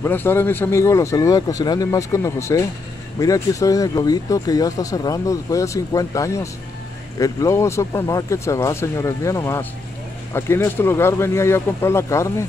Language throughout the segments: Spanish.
Buenas tardes mis amigos, los saluda Cocinando y Más con don José. Mira aquí estoy en el globito que ya está cerrando después de 50 años. El Globo Supermarket se va, señores, mira nomás. Aquí en este lugar venía yo a comprar la carne.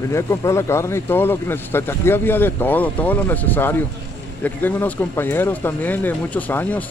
Venía a comprar la carne y todo lo que necesitaba. Aquí había de todo, todo lo necesario. Y aquí tengo unos compañeros también de muchos años.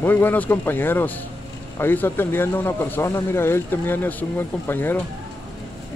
Muy buenos compañeros. Ahí está atendiendo una persona, mira, él también es un buen compañero.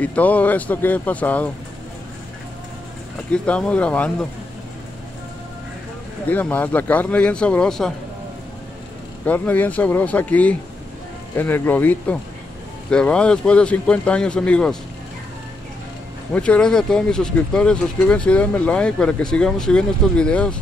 Y todo esto que he pasado. Aquí estamos grabando. Aquí más, la carne bien sabrosa. Carne bien sabrosa aquí en el globito. Se va después de 50 años, amigos. Muchas gracias a todos mis suscriptores. Suscríbanse y denme like para que sigamos subiendo estos videos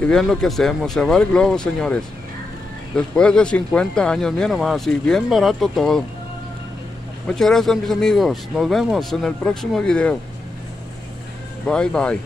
y vean lo que hacemos. Se va el globo, señores. Después de 50 años, mira nomás, y bien barato todo. Muchas gracias, mis amigos. Nos vemos en el próximo video. Bye bye.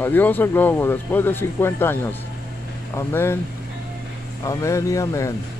Adiós al globo después de 50 años. Amén. Amén y amén.